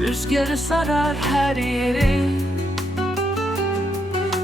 sır sarar her yeri.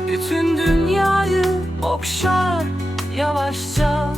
Bütün dünyayı okşar yavaşça.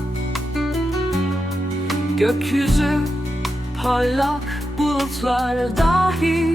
Gökyüzü parlak bulutlar dahi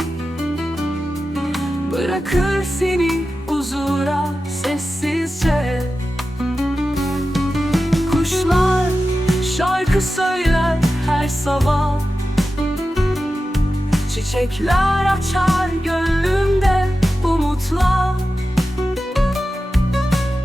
Bırakır seni huzura sessizce. Kuşlar şarkı söyler her sabah Çiçekler açar gönlümde umutla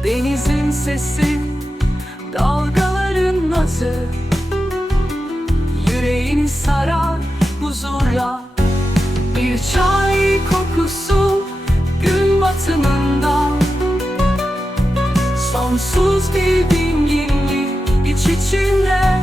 Denizin sesi, dalgaların nazı. Yüreğini sarar huzurla. Bir çay kokusu gün batımında. Sonsuz bir dinginlik iç içinde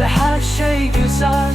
Ve her şey güzel,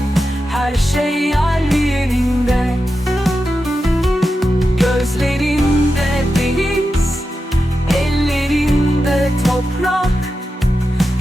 her şey yerli yerinde. Gözlerinde deniz, ellerinde toprak.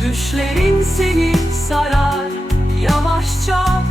Düşlerin seni sarar yavaşça.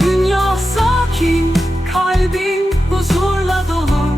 Dünya sakin, kalbin huzurla dolu.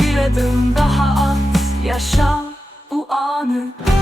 Bir adım daha at, yaşa bu anı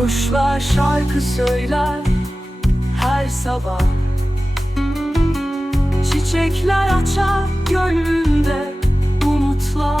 Kuşlar şarkı söyler her sabah. Çiçekler açar gönlümde umutla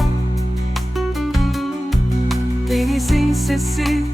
Denizin sesi,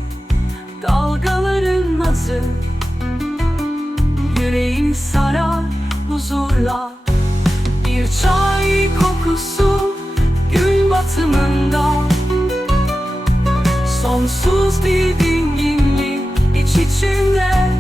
dalgaların nazı. Yüreğin sarar huzurla Bir çay kokusu gün batımında. Sonsuz bir içinde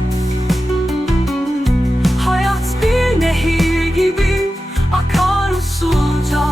Hayat bir nehir gibi akar usulca.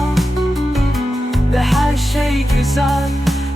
Ve her şey güzel,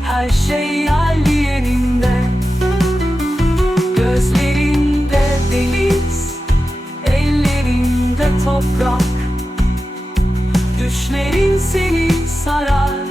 her şey yerli yerinde. Gözlerinde deniz, ellerinde toprak. Düşlerin seni sarar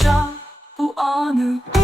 Dolu bir adım